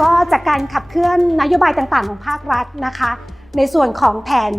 ก็จากการขับเคลื่อนนโยบายต่างๆ ของภาครัฐนะคะ ในส่วนของแผน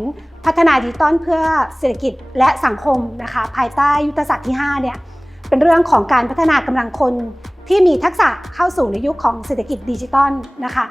พัฒนาดิจิตอลเพื่อเศรษฐกิจและสังคมนะคะ ภายใต้ยุทธศาสตร์ที่5เนี่ยเป็นเรื่องของการพัฒนากำลังคนที่มีทักษะเข้าสู่ในยุคของเศรษฐกิจดิจิตอลนะคะ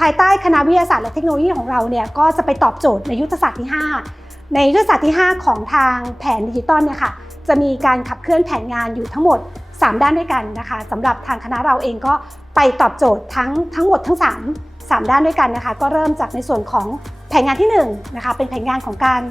ภายใต้คณะวิทยาศาสตร์และเทคโนโลยีของเราเนี่ยก็จะไปตอบโจทย์ในยุทธศาสตร์ที่ 5 ในยุทธศาสตร์ที่ 5 ของทางแผนดิจิตอลเนี่ยค่ะจะมีการขับเคลื่อนแผนงานอยู่ทั้งหมด 3 ด้านด้วยกันนะคะสำหรับทางคณะเราเองก็ไปตอบโจทย์ทั้งทั้งหมดทั้ง 3 3 ด้านด้วยกันนะคะ ก็เริ่มจากในส่วนของแผนงานที่1นะคะเป็นแผนงานของการ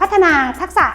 พัฒนาทักษะ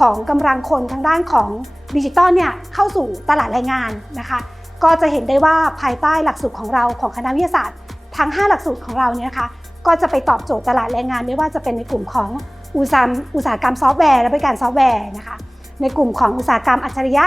ของกำลังคนทางด้านของดิจิตอลเนี่ยเข้าสู่ตลาดแรงงานนะคะ ก็จะเห็นได้ว่าภายใต้หลักสูตรของเราของคณะวิทยาศาสตร์ ทั้ง 5 หลักสูตรของเราเนี่ยนะคะก็จะไปตอบโจทย์ตลาดแรงงาน ไม่ว่าจะเป็นในกลุ่มของอุตสาหอุตสาหกรรมซอฟต์แวร์และบริการซอฟต์แวร์นะคะในกลุ่มของอุตสาหกรรมอัจฉริยะ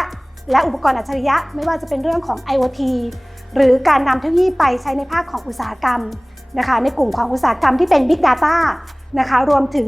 และอุปกรณ์อัจฉริยะไม่ว่าจะเป็นเรื่องของ IoT หรือการนำเทคโนโลยีไปใช้ในภาคของอุตสาหกรรมนะคะในกลุ่มของอุตสาหกรรมที่เป็น Big Data นะคะรวมถึง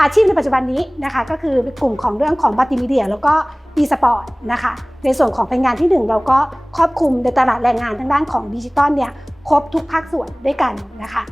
อาชีพในปัจจุบันนี้นะคะก็คือกลุ่มของเรื่องของมัลติมีเดีย แล้วก็ e-sport นะคะในส่วนของแผนงานที่ 1 เราก็ครอบคลุมในตลาดแรงงานทางด้านของดิจิตอลเนี่ยครบทุกภาคส่วนด้วยกันนะคะ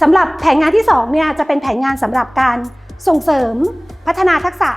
สำหรับแผนงานที่2เนี่ยจะเป็นแผนงานสำหรับการส่งเสริมพัฒนาทักษะ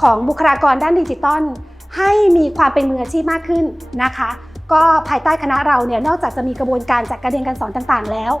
ของบุคลากรด้านดิจิตอล ให้มีความเป็นมืออาชีพมากขึ้นนะคะ ก็ภายใต้คณะเราเนี่ยนอกจากจะมีกระบวนการจัดการเรียนการสอนต่างๆ แล้ว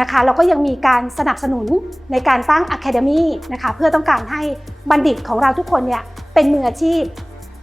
นะคะเราก็ยังมีการสนับสนุนในการตั้ง Academy นะคะเพื่อต้องการให้บัณฑิตของเราทุกคนเนี่ยเป็นมืออาชีพ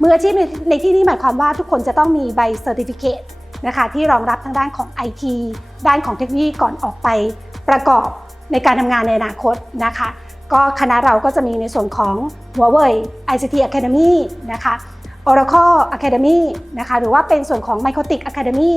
มืออาชีพในที่นี้หมายความว่าทุกคนจะต้องมีใบเซอร์ติฟิเคตนะคะที่รองรับทางด้านของ IT ด้านของเทคโนโลยีก่อนออกไปประกอบในการทำงานในอนาคตนะคะ ก็คณะเราก็จะมีในส่วนของ Huawei ICT Academy นะคะ Oracle Academy นะคะหรือว่าเป็นส่วนของ Microtic Academy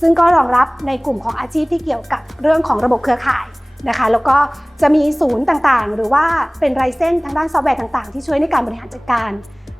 ซึ่งก็รองรับในกลุ่มของอาชีพที่เกี่ยวกับเรื่องของระบบเครือข่ายนะคะแล้วก็จะมีศูนย์ต่างๆ หรือว่าเป็นไรเส้นทางด้านซอฟต์แวร์ต่างๆ ที่ช่วยในการบริหารจัดการ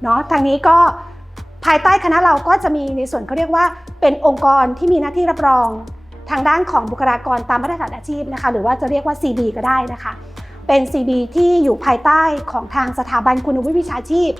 เนาะทางนี้ก็ภายใต้คณะเราก็จะมีในส่วนเขาเรียกว่า เป็นองค์กรที่มีหน้าที่รับรองทางด้านของบุคลากรตามมาตรฐานอาชีพนะคะหรือว่าจะเรียกว่า CB ก็ได้นะคะ เป็น CB ที่อยู่ภายใต้ของทางสถาบันคุณวุฒิวิชาชีพ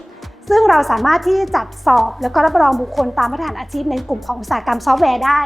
ซึ่งเราสามารถที่จะจัดสอบ แล้วก็รับรองบุคคลตามมาตรฐานอาชีพในกลุ่มของอุตสาหกรรมซอฟต์แวร์ได้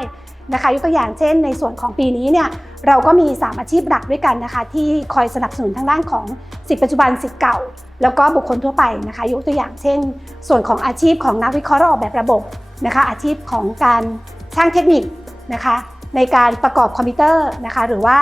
นะคะยกตัวอย่างเช่น ในส่วนของปีนี้เนี่ยเราก็มี 3 อาชีพหลักด้วยกันนะคะ ที่คอยสนับสนุนทางด้านของสิทธิปัจจุบันสิทธิเก่า แล้วก็บุคคลทั่วไปนะคะ ยกตัวอย่างเช่น ส่วนของอาชีพของนักวิเคราะห์ออกแบบระบบนะคะ อาชีพของการช่างเทคนิคนะคะ ในการประกอบคอมพิวเตอร์นะคะ หรือว่า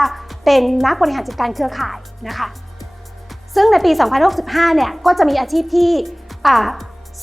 เป็นนักบริหารจัดการเครือข่ายนะคะ ซึ่งในปี 2065 เนี่ยก็จะมีอาชีพที่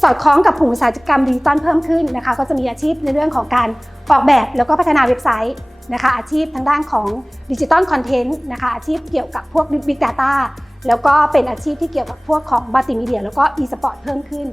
สอดคล้องกับกลุ่มอุตสาหกรรมดิจิตอลเพิ่มขึ้นนะคะก็จะมีอาชีพในเรื่องของการออกแบบแล้วก็พัฒนาเว็บไซต์นะคะอาชีพทางด้านของดิจิตอลคอนเทนต์นะคะอาชีพเกี่ยวกับพวก Big Data แล้วก็เป็นอาชีพที่เกี่ยวกับพวกของมัติมีเดีย แล้วก็ e-sport เพิ่มขึ้น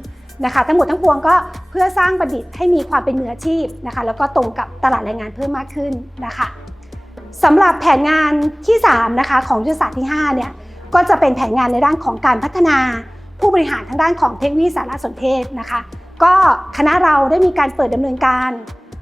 นะคะทั้งหมดทั้งปวงก็เพื่อสร้างบัณฑิตให้มีความเป็นมืออาชีพนะคะแล้วก็ตรงกับตลาดแรงงานเพิ่มมากขึ้นนะคะสำหรับแผนงานที่3นะคะของยุทธศาสตร์ที่5เนี่ยก็จะเป็นแผนงานในด้านของการพัฒนา ผู้บริหารทางด้านของเทคโนโลยีสารสนเทศนะคะ ก็คณะเราได้มีการเปิดดำเนินการ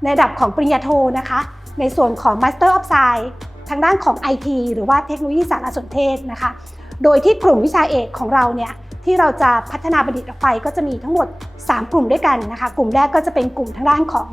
ในระดับของปริญญาโทนะคะ ในส่วนของ Master of Science ทางด้านของ IT หรือว่าเทคโนโลยีสารสนเทศนะคะ โดยที่กลุ่มวิชาเอกของเราเนี่ยที่เราจะพัฒนาบัณฑิตออกไปก็จะมีทั้งหมด 3 กลุ่มด้วยกันนะคะ กลุ่มแรกก็จะเป็นกลุ่มทางด้านของ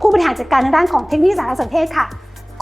ผู้บริหารจัดการทางด้านของเทคโนโลยีสารสนเทศค่ะ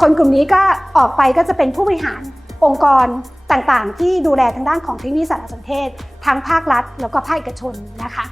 คนกลุ่มนี้ก็ออกไปก็จะเป็นผู้บริหาร องค์กรต่างๆ ที่ดูแลทางด้านของเทคโนโลยีสารสนเทศ ทั้งภาครัฐ แล้วก็ภาคเอกชนนะคะ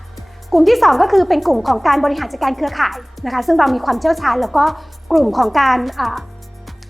กลุ่มที่ 2 ก็คือเป็นกลุ่มของการบริหารจัดการเครือข่ายนะคะซึ่งเรามีความเชี่ยวชาญ แล้วก็กลุ่มของการ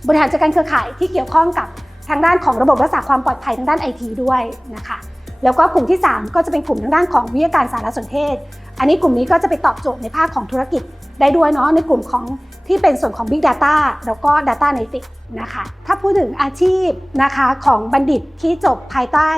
บริหารจัดการเครือข่ายที่เกี่ยวข้องกับทางด้านของระบบรักษาความปลอดภัยทางด้านไอทีด้วยนะคะแล้วก็กลุ่มที่ 3 ก็จะเป็นกลุ่มทางด้านของวิทยาการสารสนเทศ อันนี้กลุ่มนี้ก็จะไปตอบโจทย์ในภาคของธุรกิจได้ด้วยเนาะในกลุ่มของ ที่เป็นส่วนของ Big Data แล้วก็ Data Analytics นะคะถ้าพูดถึงอาชีพนะคะของบัณฑิตที่จบภายใต้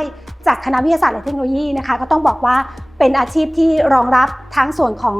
จากคณะวิทยาศาสตร์และเทคโนโลยีนะคะก็ต้องบอกว่าเป็นอาชีพที่รองรับทั้งส่วนของ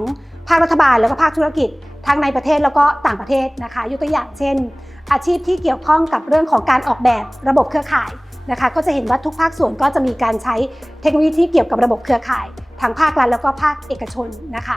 ภาครัฐบาลแล้วก็ภาคธุรกิจทั้งในประเทศแล้วก็ต่างประเทศนะคะยกตัวอย่างเช่น อาชีพที่เกี่ยวข้องกับเรื่องของการออกแบบระบบเครือข่ายนะคะก็จะเห็นว่าทุกภาคส่วนก็จะมีการใช้เทคโนโลยีที่เกี่ยวกับระบบเครือข่ายทั้งภาครัฐแล้วก็ภาคเอกชนนะคะ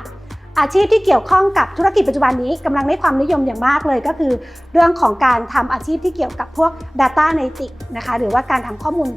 อาชีพที่เกี่ยวข้องกับธุรกิจปัจจุบันนี้กำลังได้ความนิยมอย่างมากเลยก็คือ เรื่องของการทำอาชีพที่เกี่ยวกับพวก Data a n a l y t i c นะคะหรือว่าการทำข้อมูล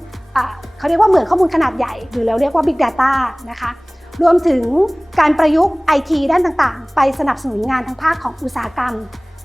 เขาเรียกว่าเหมือนข้อมูลขนาดใหญ่ หรือเราเรียกว่า Big Data นะคะรวมถึงการประยุกต์ IT ด้านต่างๆ ไปสนับสนุนงานทางภาคของอุตสาหกรรม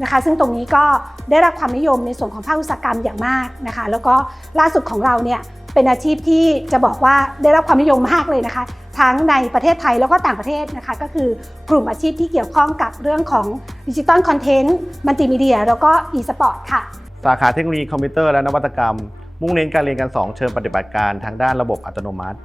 นะคะซึ่งตรงนี้ก็ได้รับความนิยมในส่วนของภาคอุตสาหกรรมอย่างมากนะคะแล้วก็ล่าสุดของเราเนี่ยเป็นอาชีพที่จะบอกว่าได้รับความนิยมมากเลยนะคะ ทั้งในประเทศไทยแล้วก็ต่างประเทศนะคะ ก็คือกลุ่มอาชีพที่เกี่ยวข้องกับเรื่องของดิจิตอลคอนเทนต์มัลติมีเดียแล้วก็อีสปอร์ตค่ะ สาขาเทคโนโลยีคอมพิวเตอร์และนวัตกรรม มุ่งเน้นการเรียนการสอนเชิงปฏิบัติการทางด้านระบบอัตโนมัติ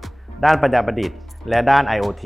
ด้านปัญญาประดิษฐ์ และด้าน IoT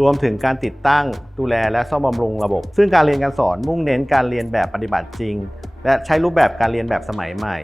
รวมถึงการติดตั้งดูแลและซ่อมบำรุงระบบ ซึ่งการเรียนการสอนมุ่งเน้นการเรียนแบบปฏิบัติจริง และใช้รูปแบบการเรียนแบบสมัยใหม่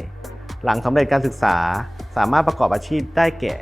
หลังสำเร็จการศึกษาสามารถประกอบอาชีพได้แก่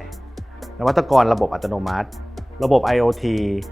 นวัตกรระบบอัตโนมัติ ระบบ IoT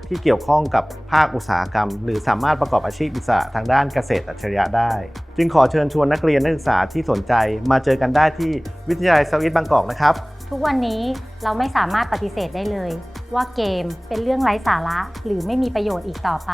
ที่เกี่ยวข้องกับภาคอุตสาหกรรม หรือสามารถประกอบอาชีพอิสระทางด้านเกษตรอัจฉริยะได้ จึงขอเชิญชวนนักเรียนนักศึกษาที่สนใจมาเจอกันได้ที่วิทยาลัยเซาท์อีสต์บางกอกนะครับ ทุกวันนี้เราไม่สามารถปฏิเสธได้เลย ว่าเกมเป็นเรื่องไร้สาระ หรือไม่มีประโยชน์อีกต่อไป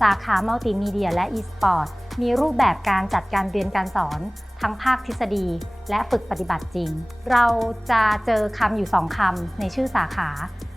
สาขามัลติมีเดียและ e-sport มีรูปแบบการจัดการเรียนการสอน ทั้งภาคทฤษฎี และฝึกปฏิบัติจริง เราจะเจอคำอยู่2คำในชื่อสาขา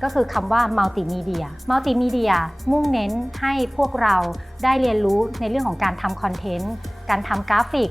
ก็คือคำว่ามัลติมีเดียมัลติมีเดียมุ่งเน้นให้พวกเราได้เรียนรู้ในเรื่องของการทำคอนเทนต์ การทำกราฟิก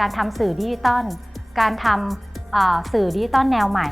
การทำสื่อดิจิตอล การทำสื่อดิจิตอลแนวใหม่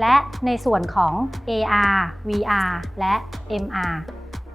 และในส่วนของ AR VR และ MR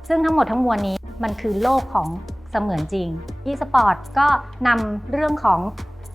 ซึ่งทั้งหมดทั้งมวลนี้มันคือโลกของเสมือนจริง eSport ก็นำเรื่องของ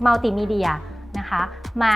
มัลติมีเดียนะคะมา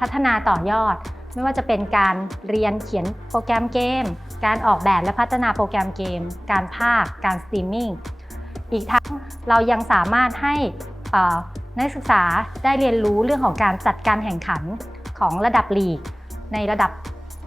พัฒนาต่อยอด ไม่ว่าจะเป็นการเรียนเขียนโปรแกรมเกม การออกแบบและพัฒนาโปรแกรมเกม การภาค การสตรีมมิ่ง อีกทั้งเรายังสามารถให้นักศึกษาได้เรียนรู้เรื่องของการจัดการแข่งขันของระดับลีก ในระดับ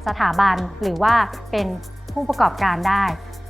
สถาบันหรือว่าเป็นผู้ประกอบการได้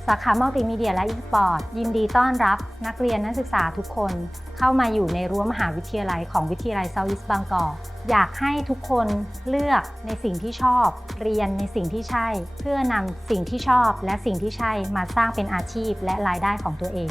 สาขามัลติมีเดียและอีสปอร์ตยินดีต้อนรับนักเรียนนักศึกษาทุกคน เข้ามาอยู่ในรั้วมหาวิทยาลัยของวิทยาลัยเซาท์อีสบางกอกอยากให้ทุกคนเลือกในสิ่งที่ชอบ เรียนในสิ่งที่ใช่ เพื่อนำสิ่งที่ชอบและสิ่งที่ใช่มาสร้างเป็นอาชีพและรายได้ของตัวเอง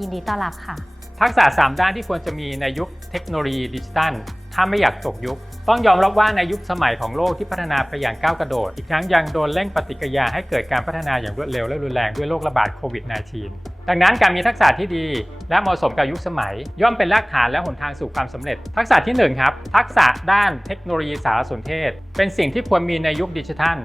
ยินดีต้อนรับค่ะ ทักษะ 3 ด้านที่ควรจะมีในยุคเทคโนโลยีดิจิทัลถ้าไม่อยากตกยุค ต้องยอมรับว่าในยุคสมัยของโลกที่พัฒนาไปอย่างก้าวกระโดด อีกทั้งยังโดนเร่งปฏิกิริยาให้เกิดการพัฒนาอย่างรวดเร็วและรุนแรงด้วยโรคระบาดโควิด -19 ดังนั้นการมีทักษะที่ดี และเหมาะสมกับยุคสมัย ย่อมเป็นรากฐานและหนทางสู่ความสำเร็จ ทักษะทีหนึ่1ครับทักษะด้านเทคโนโลยีสารสนเทศ เป็นสิ่งที่ควรมีในยุคดิจิทัล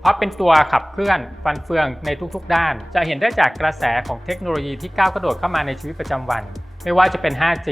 เพราะเป็นตัวขับเคลื่อนฟันเฟืองในทุกๆ ด้าน จะเห็นได้จากกระแสของเทคโนโลยีที่ก้าวกระโดดเข้ามาในชีวิตประจำวัน ไม่ว่าจะเป็น 5G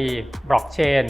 บล็อกเชน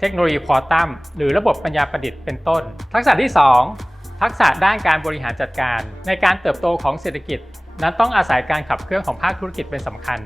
เทคโนโลยีควอตัมหรือระบบปัญญาประดิษฐ์เป็นต้น ทักษะที่ 2 ทักษะด้านการบริหารจัดการ ในการเติบโตของเศรษฐกิจ นั้นต้องอาศัยการขับเคลื่อนของภาคธุรกิจเป็นสำคัญ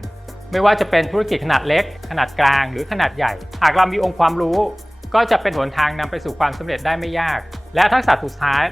ไม่ว่าจะเป็นธุรกิจขนาดเล็ก ขนาดกลาง หรือขนาดใหญ่ หากเรามีองค์ความรู้ ก็จะเป็นหนทางนำไปสู่ความสำเร็จได้ไม่ยาก และทักษะสุดท้าย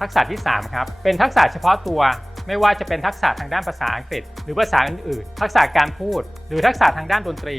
ทักษะที่ 3 ครับ เป็นทักษะเฉพาะตัวไม่ว่าจะเป็นทักษะทางด้านภาษาอังกฤษ หรือภาษาอื่นๆ ทักษะการพูด หรือทักษะทางด้านดนตรี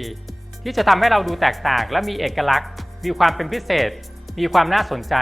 ที่จะทำให้เราดูแตกต่างและมีเอกลักษณ์ มีความเป็นพิเศษ มีความน่าสนใจ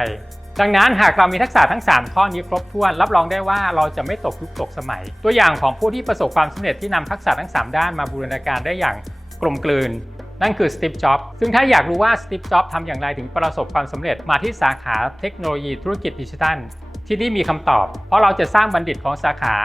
ดังนั้นหากเรามีทักษะทั้ง 3 ข้อนี้ครบถ้วน รับรองได้ว่าเราจะไม่ตกยุคตกสมัย ตัวอย่างของผู้ที่ประสบความสำเร็จที่นำทักษะทั้ง 3 ด้านมาบูรณาการได้อย่างกลมกลืน นั่นคือสตีฟจ็อบซึ่งถ้าอยากรู้ว่าสตีฟจ็อบทำอย่างไรถึงประสบความสำเร็จมาที่สาขาเทคโนโลยีธุรกิจดิจิทัลที่นี่มีคำตอบ เพราะเราจะสร้างบัณฑิตของสาขา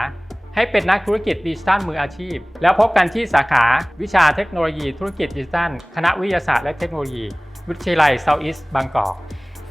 ให้เป็นนักธุรกิจดิจิทัลมืออาชีพ แล้วพบกันที่สาขาวิชาเทคโนโลยีธุรกิจดิจิทัล คณะวิทยาศาสตร์และเทคโนโลยี วิทยาลัยเซาท์อีสต์บางกอก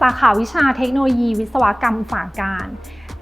สาขาวิชาเทคโนโลยีวิศวกรรมอุตสาหการ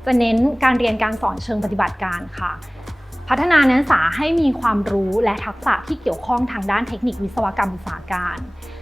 จะเน้นการเรียนการสอนเชิงปฏิบัติการค่ะ พัฒนานักศึกษาให้มีความรู้และทักษะที่เกี่ยวข้องทางด้านเทคนิควิศวกรรมอุตสาหการ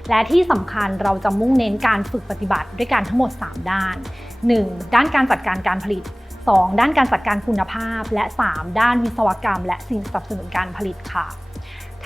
และที่สำคัญเราจะมุ่งเน้นการฝึกปฏิบัติด้วยกันทั้งหมด 3 ด้าน 1. ด้านการจัดการการผลิต 2. ด้านการจัดการคุณภาพ และ 3. ด้านวิศวกรรม และสิ่งสนับสนุนการผลิตค่ะ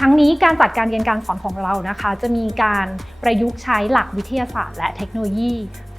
ทั้งนี้การจัดการเรียนการสอนของเรานะคะ จะมีการประยุกต์ใช้หลักวิทยาศาสตร์ และเทคโนโลยี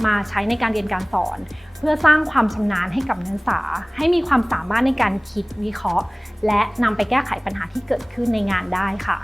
มาใช้ในการเรียนการสอน เพื่อสร้างความชำนาญให้กับนักศึกษา ให้มีความสามารถในการคิดวิเคราะห์ และนำไปแก้ไขปัญหาที่เกิดขึ้นในงานได้ค่ะ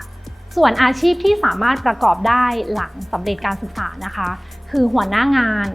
ส่วนอาชีพที่สามารถประกอบได้หลังสำเร็จการศึกษานะคะ คือหัวหน้างาน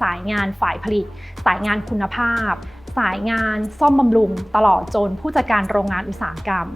สายงานฝ่ายผลิต สายงานคุณภาพ สายงานซ่อมบำรุง ตลอดจนผู้จัดการโรงงานอุตสาหกรรม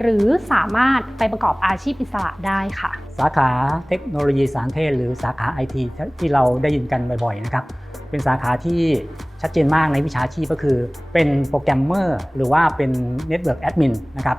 หรือสามารถไปประกอบอาชีพอิสระได้ค่ะ สาขาเทคโนโลยีสารเทศ หรือสาขา IT ที่เราได้ยินกันบ่อยๆนะครับเป็นสาขาที่ชัดเจนมากในวิชาชีพก็คือ เป็นโปรแกรมเมอร์หรือว่าเป็น Network Admin นนะครับ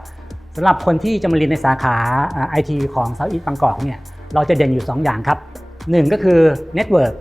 สำหรับคนที่จะมาเรียนในสาขาไอ่า IT ของ Southeast บางกอกเนี่ยเราจะเด่นอยู่ 2 อย่างครับ 1 ก็คือ Network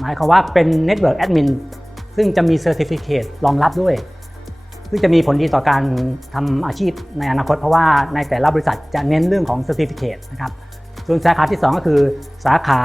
หมายความว่าเป็น Network Admin ซึ่งจะมี Certificate รองรับด้วย ซึ่งจะมีผลดีต่อการทำอาชีพในอนาคต เพราะว่าในแต่ละบริษัทจะเน้นเรื่องของ Certificate นะครับส่วนสาขาที่ 2 ก็คือสาขา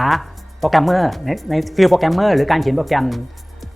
โปรแกรมเมอร์ในฟิลโปรแกรมเมอร์หรือการเขียนโปรแกรม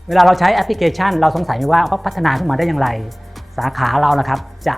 เวลาเราใช้แอปพลิเคชัน เราสงสัยไหมว่าเขาพัฒนาขึ้นมาได้อย่างไร สาขาเรานะครับจะ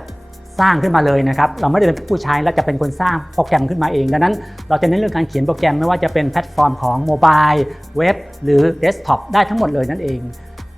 สร้างขึ้นมาเลยนะครับ เราไม่ได้เป็นผู้ใช้และจะเป็นคนสร้างโปรแกรมขึ้นมาเอง ดังนั้นเราจะเน้นเรื่องการเขียนโปรแกรมไม่ว่าจะเป็นแพลตฟอร์มของโมบายเว็บหรือเดสก์ท็อปได้ทั้งหมดเลยนั่นเอง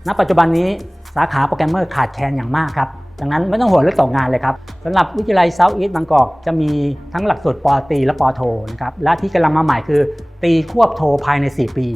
ณปัจจุบันนี้สาขาโปรแกรมเมอร์ขาดแคลนอย่างมากครับ ดังนั้นไม่ต้องห่วงเรื่องตกงานเลยครับสำหรับวิทยาลัยเซาท์อีสต์บางกอกจะมีทั้งหลักสูตรปอตีและปอโทนะครับ และที่กำลังมาใหม่คือ ตีควบโทภายใน 4 ปี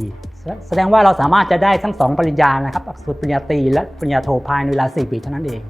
แสดงว่าเราสามารถจะได้ทั้ง 2 ปริญญานะครับ หลักสูตรปริญญาตรีและปริญญาโทภายในเวลา 4 ปีเท่านั้นเอง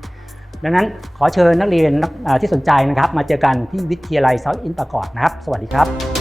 ดังนั้นขอเชิญนักเรียนที่สนใจนะครับ มาเจอกันที่วิทยาลัยเซาท์อินต์บางกอกนะครับ สวัสดีครับ